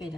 Böyle.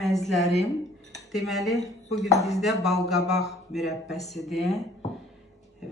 Hı deməli, bugün bizdə balqabaq mürəbbəsidir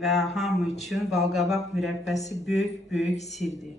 və hamı üçün balqabaq mürəbbəsi böyük-böyük sirdir.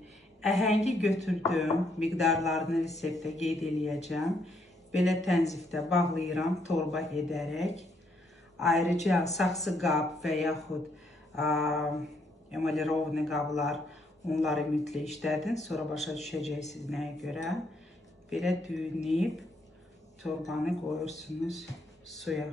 Əhəngi götürdüm, miqdarlarını reseptə qeyd eləyəcəm. Belə tənzifdə bağlayıram torba edərək. Ayrıca saxsı qab və yaxud emalirovni qablar, onları mütləq işlədin. Sonra başa düşəcəksiniz nəyə görə. Belə düyünləyib торбаны коерсунuz суя.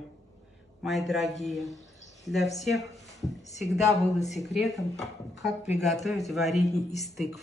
Мои дорогие, для всех всегда было секретом, как приготовить варенье из тыкв.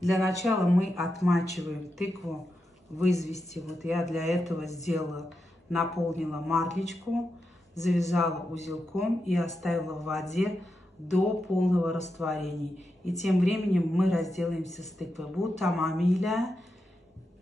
Для начала мы отмачиваем тыкву в извести. Вот я для этого сделала, наполнила марлечку, завязала узелком и оставила в воде до полного растворения. И тем временем мы разделаемся с тыквой. Bu tamamıyla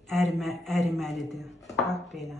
erime, eriməlidir. Bax belə.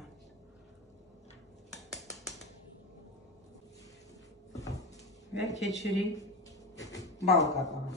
Və keçirik bal qabağı.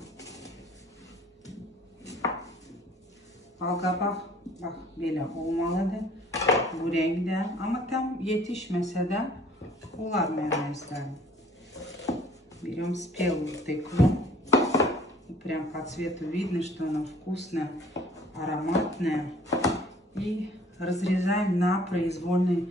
Bal qabaq bax belə olmalıdır. Bu rəngdə, amma tam yetişməsə də olar mənim əzlərim. Берем спелую тыкву. И прям по цвету видно, что она вкусная, ароматная. И разрезаем на произвольные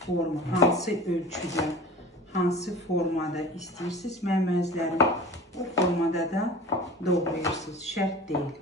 формы. Hansı ölçüdə, hansı formada istəyirsiniz məməzlərim, o formada da doğrayırsınız. Şərt deyil.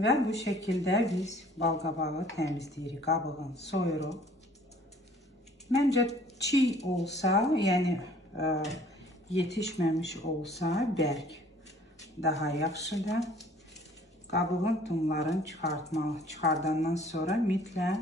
Və bu şəkildə biz balqabağı təmizləyirik. Qabığını soyuruq. Məncə çiğ olsa, yəni ə, yetişməmiş olsa bərk daha yaxşıdır. Qabığın tumlarını çıxartmalı. Çıxardandan sonra mütləq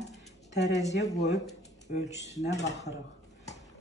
tərəziyə qoyub ölçüsünə baxırıq.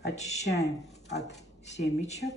Очищаем от семечек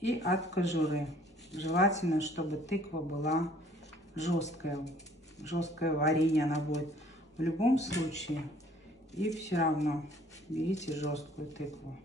и от кожуры. Желательно, чтобы тыква была жесткая. Жесткое варенье она будет в любом случае. И все равно берите жесткую тыкву.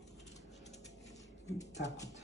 Вот так вот.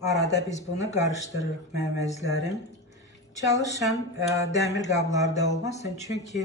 Arada biz bunu qarışdırırıq məvəzlərim. Çalışın ə, dəmir qablarda olmasın. Çünki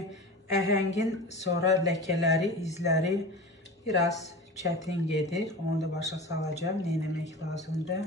əhəngin sonra ləkələri, izləri biraz çətin gedir. Onu da başa salacağım. Nə eləmək lazımdır.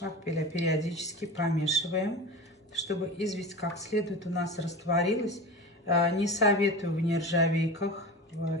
Вот belə периодически помешиваем, чтобы известь как следует у нас растворилась. Не советую в нержавейках, в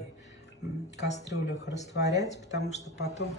кастрюлях растворять, потому что потом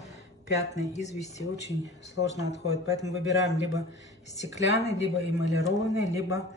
пятна извести очень сложно отходят. Поэтому выбираем либо стеклянный, либо эмалированный, либо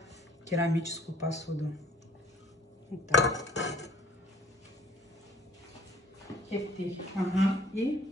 керамическую посуду. Вот так. Keptik. Aha. И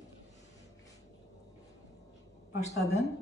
başladın.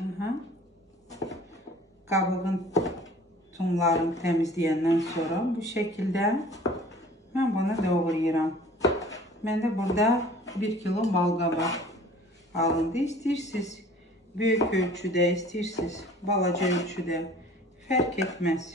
Aha. Qabığın tumlarını təmizləyəndən sonra bu şəkildə mən bunu doğrayıram. Məndə burada 1 kilo balqabaq alındı. İstəyirsiniz böyük ölçüdə, istəyirsiniz balaca ölçüdə fərq etməz.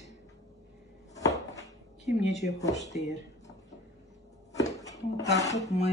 Kim necə xoş deyir. Вот так вот мы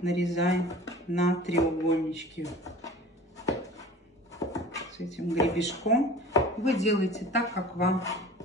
нарезаем на треугольнички с этим гребешком. Вы делаете так, как вам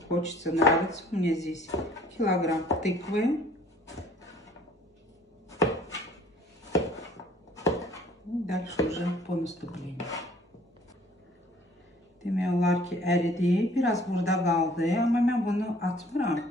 хочется, нравится. У меня здесь килограмм тыквы. Дальше уже по наступлению. Demək olar ki, əridi. Biraz burada qaldı, amma mən bunu atmıram.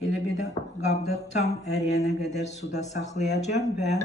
Elə bir də qabda tam əriyənə qədər suda saxlayacağım və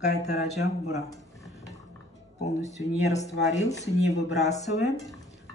qaytaracağım bura. Полностью не растворился, не выбрасываем.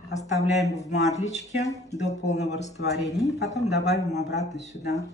Оставляем в марлечке до полного растворения. И потом добавим обратно сюда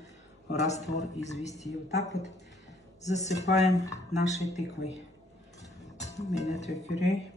раствор извести. Вот так вот засыпаем нашей тыквой. Belə tökürük.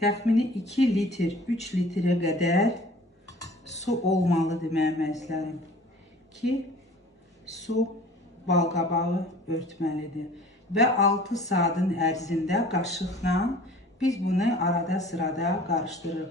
Təxmini 2 litr, 3 litrə qədər su olmalıdır mənim əzizlərim ki, su balqabağı örtməlidir. Və 6 saatın ərzində qaşıqla biz bunu arada sırada.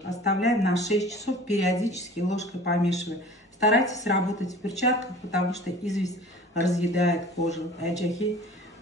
Оставляем на 6 часов, периодически ложкой помешивая. Старайтесь работать в перчатках, потому что известь разъедает. Əcəki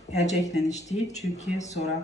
əcəklə işləyib, çünki sonra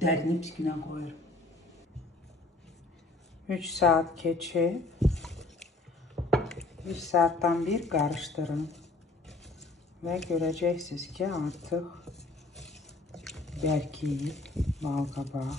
dərini pis günə qoyur. 3 saat keçib. 1 saatdan bir qarışdırın. Və görəcəksiniz ki, artıq balqabaq.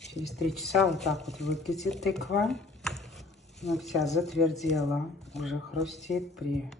Через три часа вот так вот выглядит тыква. Она вся затвердела, уже хрустит при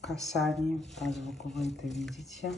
касании. По звуку вы это видите.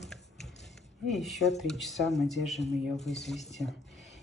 И еще три часа мы держим ее в извести.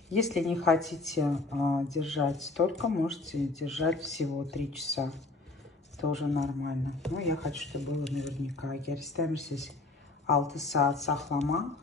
Если не хотите а, держать столько, можете держать всего три часа. Тоже нормально. Но я хочу, чтобы было наверняка. Əgər istəmirsiniz 6 saat saxlamaq,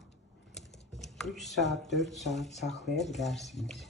3 saat, 4 saat saxlaya bilərsiniz.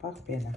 Bax belə.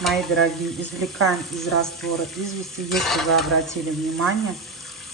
Мои дорогие, извлекаем из раствора извести. Если вы обратили внимание,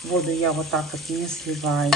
воду я вот так вот не сливаю,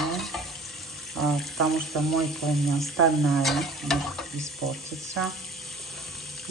а, потому что мойка у меня стальная, может испортиться.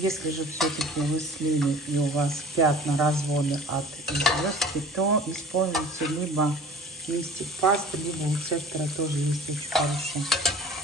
Если же все-таки вы слили и у вас пятна разводы от известки, то используйте либо листик пасты, либо у цептора тоже есть очень хорошее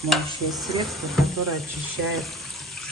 моющее средство, которое очищает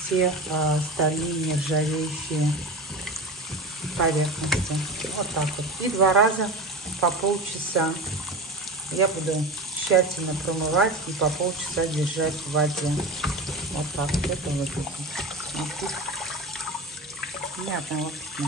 все э, стальные нержавеющие поверхности. Вот так вот. И два раза по полчаса я буду тщательно промывать и по полчаса держать в воде. Вот так вот это Смотрите. Ne yapalım gitme.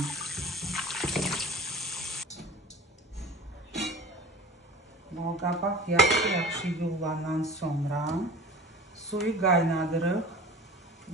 Balqabaq yaxşı-yaxşı yuvlanan sonra suyu qaynadırıq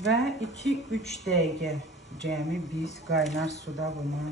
və 2-3 dəqiqə cəmi biz qaynar suda bunu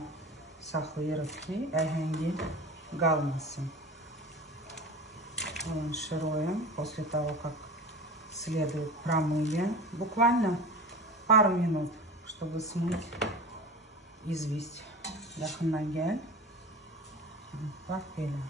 saxlayırıq ki, əhəngi qalmasın. Широем после того, как следует промыли. Буквально пару минут, чтобы смыть 120 yaxından gəl. Bax belə.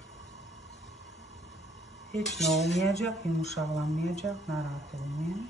Heç nə olmayacaq, yumuşaqlanmayacaq, narahat olmayın.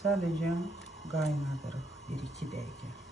Sadəcə qaynadırıq 1-2 dəqiqə.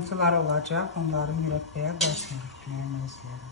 Kırıntılar olacak. Onları mürəbbəyə qaçmırıq. Mayonezləri.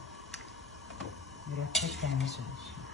Mürəbbə təmiz olsun.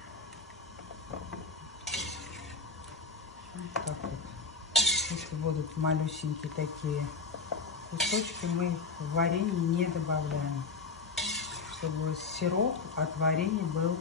Так вот. Если будут малюсенькие такие кусочки, мы в варенье не добавляем. Чтобы сироп от варенья был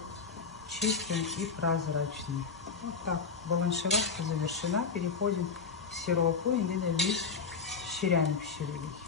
чистым и прозрачным. Вот так. Баланшировка завершена. Переходим к сиропу. И надо видеть şirəni pişiririk.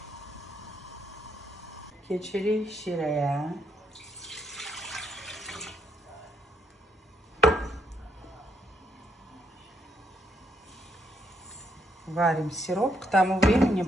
Keçirik şirəyə. Варим сироп. К тому времени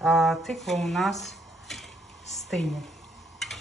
а, тыква у нас стынет.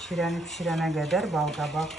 Şirəni pişirənə qədər balqabaq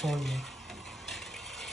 soyuyor.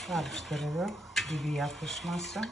Karıştırırıq. Dibi yapışmasın.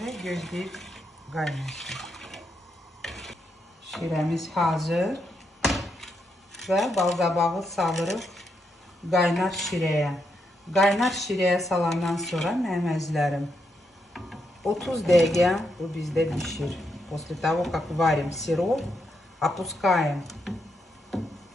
Ve gözleyip qaynasın. Şirəmiz hazır. Və balqabağı salırıq qaynar şirəyə. Qaynar şirəyə salandan sonra mənim əzlərim 30 dəqiqə bu bizdə pişir. После того, как варим сироп, опускаем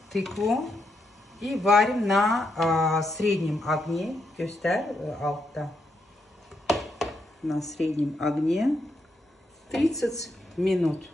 тыкву и варим на а, среднем огне. Göster altta. На среднем огне 30 minut.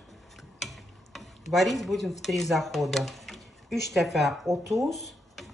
Varit будем в 3 zahoda. 3 dəfə 30,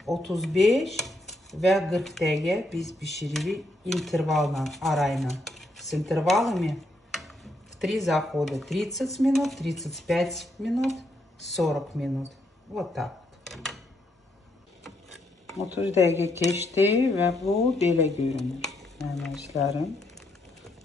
35 və 40 dəqiqə biz bişiririk intervalla, arayla. С интервалами в 3 захода. 30 минут, 35 минут, 40 минут. Вот так. 30 dəqiqə keçdi və bu belə görünür. Məməklərim.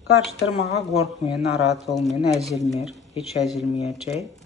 Qarışdırmağa qorxmayın, narahat olmayın, əzilmir. Heç əzilməyəcək.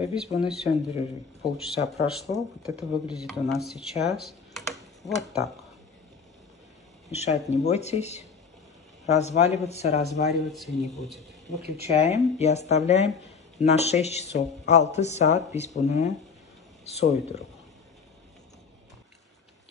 Biz bunu söndürürük. Полчаса прошло. Вот это выглядит у нас сейчас вот так. Мешать не бойтесь. Разваливаться, развариваться не будет. Выключаем и оставляем на 6 часов. 6 saat biz bunu soyduruq.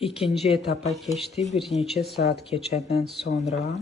İkinci etapa keçdi. Bir neçə saat keçəndən sonra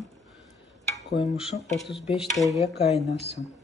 qoymuşum 35 dəqiqə qaynasın.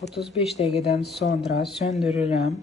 35 dəqiqədən sonra söndürürəm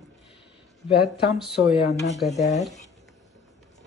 və tam soyana qədər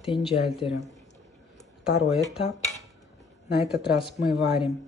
dincəldirəm. Второй этап. На этот раз мы варим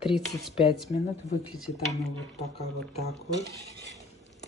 35 минут. Выглядит оно вот пока вот так вот.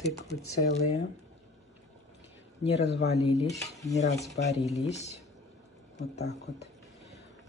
Тыквы целые. Не развалились, не разборились. Вот так вот.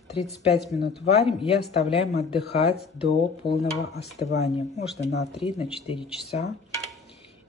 35 минут варим и оставляем отдыхать до полного остывания. Можно на 3-4 на часа.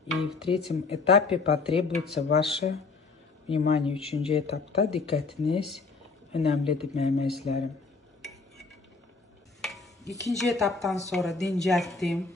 И в третьем этапе потребуется ваше внимание. Üçüncü etapta dikkatiniz önemlidir mənim əzizlərim. İkinci etaptan sonra dincəltdim.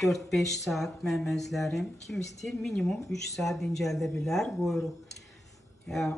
4-5 saat məməzlərim. Kim istəyir minimum 3 saat dincəldə bilər. Qoyuruq e,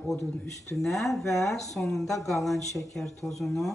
odun üstünə və sonunda qalan şəkər tozunu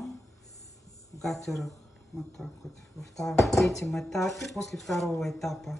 qatırıq. Вот так вот. Во втором, третьем этапе, после второго этапа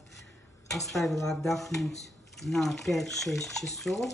оставила отдохнуть на 5-6 часов.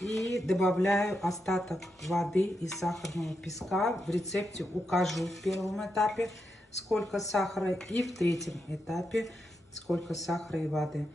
И добавляю остаток воды и сахарного песка. В рецепте укажу в первом этапе, сколько сахара. И в третьем этапе, сколько сахара и воды.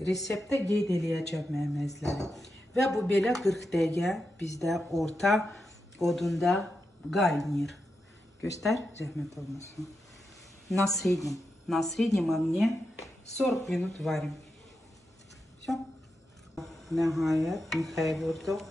Reseptdə qeyd eləyəcəm mənim əzizlərim. Və bu belə 40 dəqiqə bizdə orta odunda qaynayır. Göstər, zəhmət olmasın. На среднем. На среднем огне 40 минут варим. Все. Nəhayət mixəyə vurduq.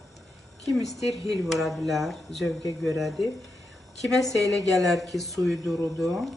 Kim istəyir hil vura bilər, zövqə görədir. Kiməsə elə gələr ki, suyu durudur.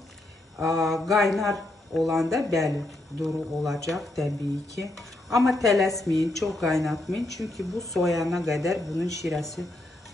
Qaynar olanda bəli, duru olacaq təbii ki. Amma tələsməyin, çox qaynatmayın. Çünki bu soyana qədər bunun şirəsi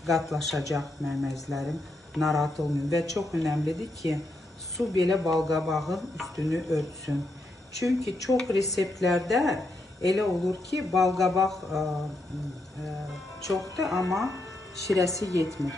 qatlaşacaq məməzlərim. Narahat olmayın. Və çox önəmlidir ki, su belə balqabağın üstünü örtsün. Çünki çox reseptlərdə elə olur ki, balqabaq ə, ə, çoxdur, amma şirəsi yetmir.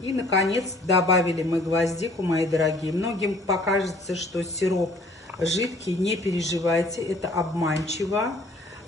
И, наконец, добавили мы гвоздику, мои дорогие. Многим покажется, что сироп жидкий. Не переживайте, это обманчиво.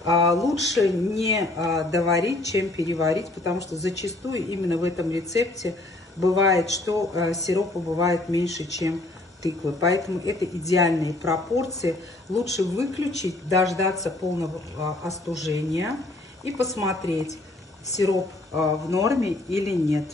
Лучше не доварить, чем переварить, потому что зачастую именно в этом рецепте бывает, что сиропа бывает меньше, чем тыквы. Поэтому это идеальные пропорции. Лучше выключить, дождаться полного а, остужения и посмотреть, сироп а, в норме или нет.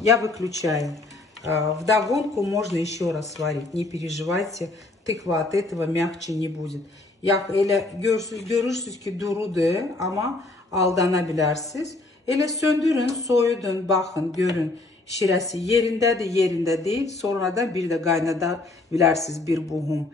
Я выключаю. А, в догонку можно еще раз сварить. Не переживайте, тыква от этого mягче не будет. Ya elə görürsüz, görürsüz ki durudur, amma aldana bilərsiniz. Elə söndürün, soyudun, baxın, görün. şirəsi yerindədir, yerində deyil. Sonradan bir də qaynada bilərsiniz bir buhum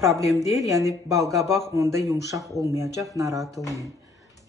problem deyil. Yəni balqabaq onda yumşaq olmayacaq, narahat olmayın.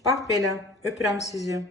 Bax belə, öpürəm sizi.